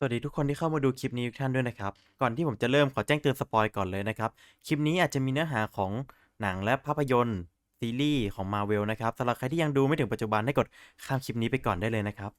สวัสดีทุกคนที่เข้ามาดูคลิปนี้ทุกท่านด้วยนะครับ ก่อนที่ผมจะเริ่มขอแจ้งเตือนสปอยก่อนเลยนะครับ คลิปนี้อาจจะมีเนื้อหาของหนังและภาพยนตร์ ซีรีส์ของ Marvel นะครับสำหรับใครที่ยังดูไม่ถึงปัจจุบันให้กดข้ามคลิปนี้ไปก่อนได้เลยนะครับ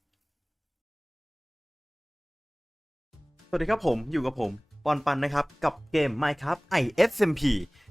สวัสดีครับผมอยู่กับผมปอนปันนะครับ กับเกม Minecraft ISMP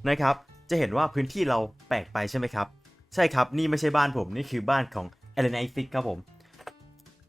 นะครับจะเห็นว่าพื้นที่เราแปลกไปใช่ไหมครับ ใช่ครับนี่ไม่ใช่บ้านผมนี่คือบ้านของ e l e n a i ครับผม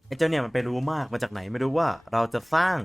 ไอ้เจ้าเนี่ยมันไปรู้มากมาจากไหนไม่รู้ว่าเราจะสร้าง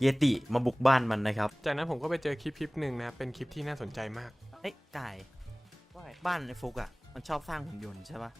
เยติมาบุกบ้านมันนะครับจากนั้นผมก็ไปเจอคลิปคลิปหนึ่งนะเป็นคลิปที่น่าสนใจมาก เอ้ยกายบ้านไอ้ฟุกอะ มันชอบสร้างหุ่นยนต์ใช่ปะ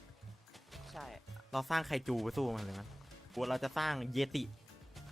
ใช่ เราสร้างไคจูไปสู้มันเลยนะกลัวเราจะสร้างเยติ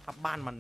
ทับบ้านมัน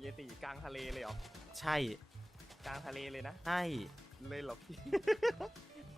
เยติกลางทะเลเลยเหรอ ใช่ กลางทะเลเลยนะ ใช่ เลยเหรอพี่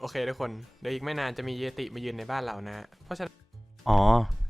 โอเคทุกคน เดี๋ยวอีกไม่นานจะมีเยติมายืนในบ้านเรานะ เพราะฉะนั้น อ๋อ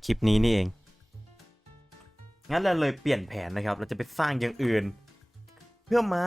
คลิปนี้นี่เอง งั้นเราเลยเปลี่ยนแผนนะครับ เราจะไปสร้างอย่างอื่น เพื่อมา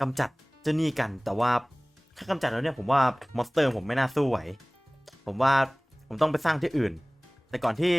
กำจัดเจ้านี่กัน แต่ว่าถ้ากำจัดแล้วเนี่ยผมว่ามอนสเตอร์ผมไม่น่าสู้ไหว ผมว่าผมต้องไปสร้างที่อื่น แต่ก่อนที่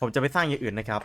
ผมจะไปสร้างอย่างอื่นนะครับ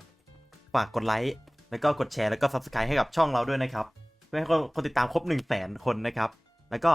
ฝากกดไลค์ แล้วก็กดแชร์ แล้วก็ subscribe ให้กับช่องเราด้วยนะครับ เพื่อให้คนคนติดตามครบ1 0 0 0 0แสนคนนะครับ แล้วก็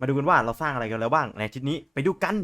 มาดูกันว่าเราสร้างอะไรกันแล้วบ้างในอาทิตย์นี้ไปดูกัน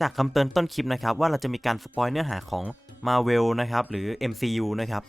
จากคำเตือนต้นคลิปนะครับว่าเราจะมีการสปอยเนื้อหาของ Marvel นะครับหรือ MCU นะครับ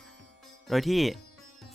โดยที่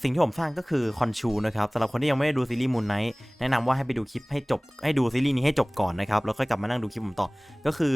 สิ่งที่ผมสร้างก็คือคอนชูนะครับสำหรับคนที่ยังไม่ได้ดูซีรีส์มูนไนท์แนะนำว่าให้ไปดูคลิปให้จบให้ดูซีรีส์นี้ให้จบก่อนนะครับแล้วค่อยกลับมานั่งดูคลิปผมต่อ ก็คือ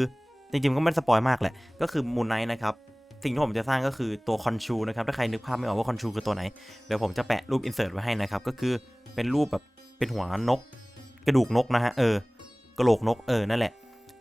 จริงๆก็ไม่สปอยมากแหละก็คือมูนไนท์นะครับสิ่งที่ผมจะสร้างก็คือตัวคอนชูนะครับถ้าใครนึกภาพไม่ออกว่าคอนชูคือตัวไหนเดี๋ยวผมจะแปะรูปอินเสิร์ตไว้ให้นะครับก็คือเป็นรูปแบบเป็นหัวนก กระดูกนกนะฮะเออกระโหลกนกเออนั่นแหละ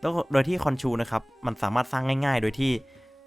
แล้วโดยที่คอนชูนะครับมันสามารถสร้างง่าย ๆ โดยที่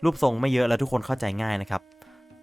รูปทรงไม่เยอะแล้วทุกคนเข้าใจง่ายนะครับ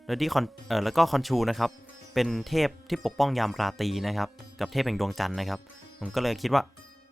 โดยที่คอนเออแล้วก็คอนชูนะครับเป็นเทพที่ปกป้องยามราตรีนะครับ กับเทพแห่งดวงจันทร์นะครับ ผมก็เลยคิดว่า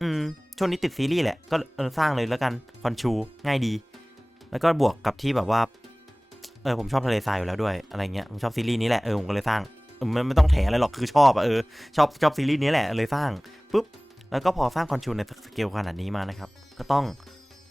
อืมช่วงนี้ติดซีรีส์แหละก็สร้างเลยแล้วกันคอนชูง่ายดี แล้วก็บวกกับที่แบบว่าเออผมชอบทะเลทรายอยู่แล้วด้วยอะไรเงี้ยผมชอบซีรีส์นี้แหละเออผมก็เลยสร้างเออไม่ไม่ต้องแถอะไรหรอกคือชอบอะเออชอบชอบซีรีส์นี้แหละเลยสร้างปุ๊บ แล้วก็พอสร้างคอนชูในสเกลขนาดนี้มานะครับ ก็ต้อง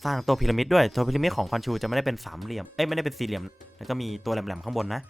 สร้างตัวพีระมิดด้วย ตัวพีระมิดของคอนชูจะไม่ได้เป็นสามเหลี่ยม เอ้ยไม่ได้เป็นสี่เหลี่ยม แล้วก็มีตัวแหลมๆข้างบนนะ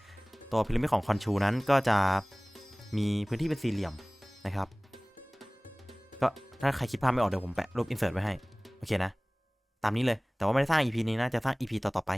ตัวพีระมิดของคอนชูนั้นก็จะมีพื้นที่เป็นสี่เหลี่ยมนะครับ ก็ถ้าใครคิดภาพไม่ออกเดี๋ยวผมแปะรูปอินเสิร์ตไว้ให้ โอเคนะ ตามนี้เลย แต่ว่าไม่ได้สร้าง EP นี้นะ จะสร้าง EP ต่อๆไป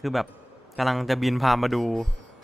คือแบบกำลังจะบินพามาดู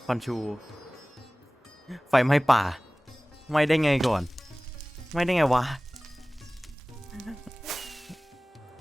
คอนชู ไฟไหม้ป่า ไม่ได้ไงก่อน ไม่ได้ไงวะ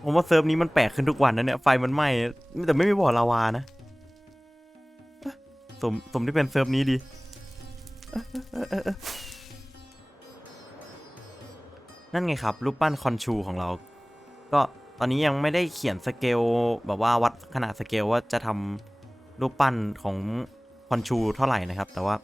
ผมว่าเซิร์ฟนี้มันแปลกขึ้นทุกวันนะเนี่ย ไฟมันไหม้แต่ไม่มีบ่อลาวานะ สมสมที่เป็นเซิร์ฟนี้ดีนั่นไงครับ รูปปั้นคอนชูของเรา ก็ตอนนี้ยังไม่ได้เขียนสเกลแบบว่าวัดขนาดสเกลว่าจะทำรูปปั้นของ อนชูเท่าไหร่นะครับ แต่ว่า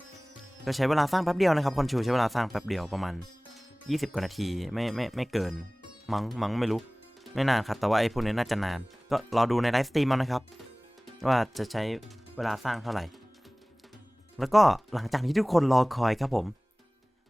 ก็ใช้เวลาสร้างแป๊บเดียวนะครับคอนชูใช้เวลาสร้างแป๊บเดียวประมาณ 20 กว่านาทีไม่ไม่ไม่เกิน มั้งมั้งไม่รู้ ไม่นานครับ แต่ว่าไอ้พวกนี้น่าจะนาน ก็รอดูในไลฟ์สตรีมเอานะครับ ว่าจะใช้เวลาสร้างเท่าไหร่ แล้วก็หลังจากที่ทุกคนรอคอยครับผม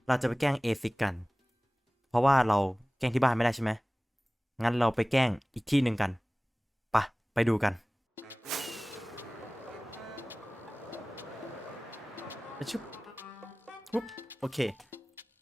เราจะไปแกล้งเอซิกกัน เพราะว่าเราแกล้งที่บ้านไม่ได้ใช่ไหมงั้นเราไปแกล้งอีกที่หนึ่งกันไปะไปดูกัน ชุบปุ๊บโอเค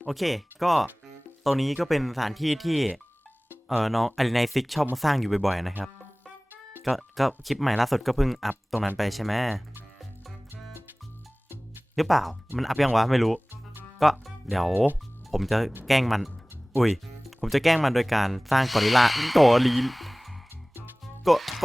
โอเค ก็ตรงนี้ก็เป็นสถานที่ที่เออน้องอ l ิน z ซิกชอบมาสร้างอยู่บ่อยๆนะครับก็ก็คลิปใหม่ล่าสุดก็เพิ่งอัพตรงนั้นไปใช่ไหมหรือเปล่า มันอัพยังวะไม่รู้ ก็เดี๋ยวผมจะแกล้งมัน อุ้ย ผมจะแกล้งมันโดยการสร้างกอริลลากอริกกก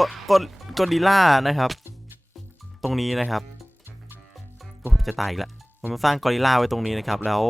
กอริลล่านะครับ ตรงนี้นะครับ โอ้จะตายอีกแล้วผมจะสร้างกอริลลาไว้ตรงนี้นะครับแล้ว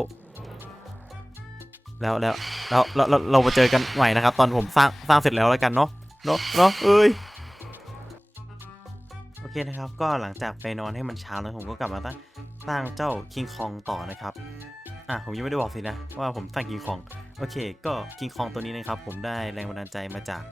แล้วแล้วแล้วเราเราเรามาเจอกันใหม่นะครับ ตอนผมสร้างสร้างเสร็จแล้วแล้วกันเนาะเนาะเนาะเอ้ยโอเคนะครับ ก็หลังจากไปนอนให้มันเช้าแล้วผมก็กลับมาตั้งสร้างเจ้าคิงคองต่อนะครับอะผมยังไม่ได้บอกสินะ ว่าผมสร้างคิงคองโอเค ก็คิงคองตัวนี้นะครับ ผมได้แรงบันดาลใจมาจาก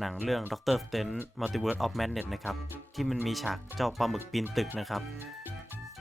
หนังเรื่อง Doctor Strange Multiverse of Madness นะครับ ที่มันมีฉากเจ้าปลาหมึกปีนตึกนะครับ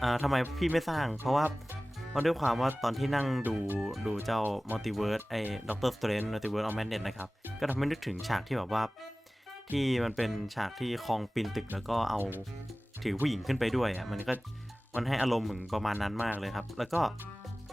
อ่าทำไมพี่ไม่สร้าง เพราะว่าเราด้วยความว่าตอนที่นั่งดูดูเจ้ามัลติเวิร์สไอ้ด็อกเตอร์สเตรนมัลติเวิร์สออฟแมนเนตนะครับ ก็ทำให้นึกถึงฉากที่แบบว่า ที่มันเป็นฉากที่คลองปีนตึกแล้วก็เอาถือผู้หญิงขึ้นไปด้วยอะมันก็มันให้อารมณ์เหมือนประมาณนั้นมากเลยครับ แล้วก็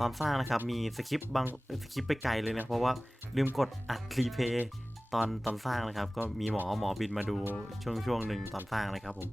ตอนสร้างนะครับมีสคริปต์บางสคริปต์ไปไกลเลยนะเพราะว่าลืมกดอัดรีเพย์ตอนตอนสร้างนะครับ ก็มีหมอหมอบินมาดูช่วงช่วงหนึ่งตอนสร้างนะครับผม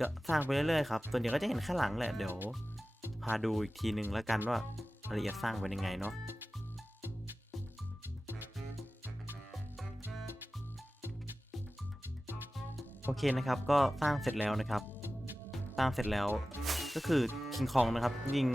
ก็สร้างไปเรื่อยๆครับตัวเดียวก็จะเห็นข้างหลังแหละเดี๋ยว พาดูอีกทีหนึ่งแล้วกันว่ารายละเอียดสร้างเป็นยังไงเนาะโอเคนะครับก็สร้างเสร็จแล้วนะครับ สร้างเสร็จแล้วก็คือคิงคองนะครับยิง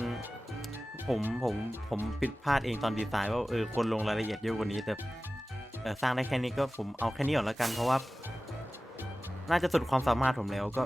ผมผมผมผิดพลาดเองตอนดีไซน์ว่าเออควรลงรายละเอียดเยอะกว่านี้แต่เออสร้างได้แค่นี้ก็ผมเอาแค่นี้ก่อนแล้วกันเพราะว่า น่าจะสุดความสามารถผมแล้วก็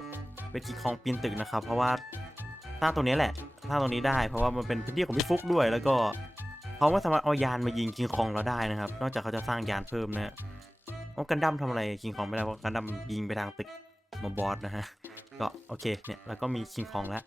เป็นคิงคองปีนตึกนะครับ เพราะว่าสร้างตรงนี้แหละสร้างตรงนี้ได้เพราะว่ามันเป็นพื้นที่ของพี่ฟุกด้วย แล้วก็เขาไม่สามารถเอายานมายิงคิงคองเราได้นะครับ นอกจากเขาจะสร้างยานเพิ่มนะฮะว่ากันดั้มทำอะไรคิงคองไม่ได้เพราะกันดั้มยิงไปทางตึกมาบอสนะฮะก็โอเคเนี่ยแล้วก็มีคิงคองแล้ว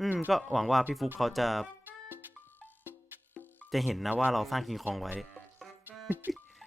อืมก็หวังว่าพี่ฟุกเขาจะ จะเห็นนะว่าเราสร้างคิงคองไว้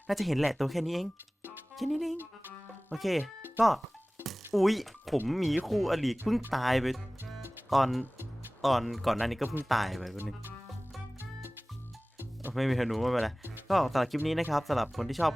น่าจะเห็นแหละตัวแค่นี้เองแค่นี้เองโอเค ก็ อุ๊ย ผมหมีคู่อลีเพิ่งตายไป ตอนตอนก่อนหน้านี้ก็เพิ่งตายไปวันนึงไม่มีธนูไม่เป็นไรก็สำหรับคลิปนี้นะครับสำหรับคนที่ชอบ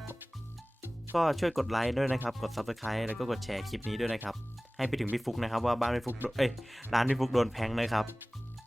ก็ช่วยกดไลค์ด้วยนะครับ กด subscribe แล้วก็กดแชร์คลิปนี้ด้วยนะครับ ให้ไปถึงพี่ฟุกนะครับ ว่าบ้านพี่ฟุกโดเอ้ยร้านพี่ฟุกโดนแพงนะครับ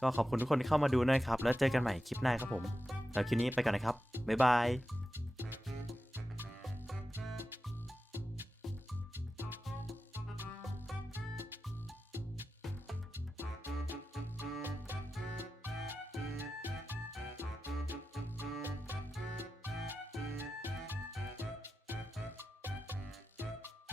ก็ขอบคุณทุกคนที่เข้ามาดูนะครับ แล้วเจอกันใหม่คลิปหน้าครับผมสำหรับคลิปนี้ไปก่อนนะครับบ๊ายบาย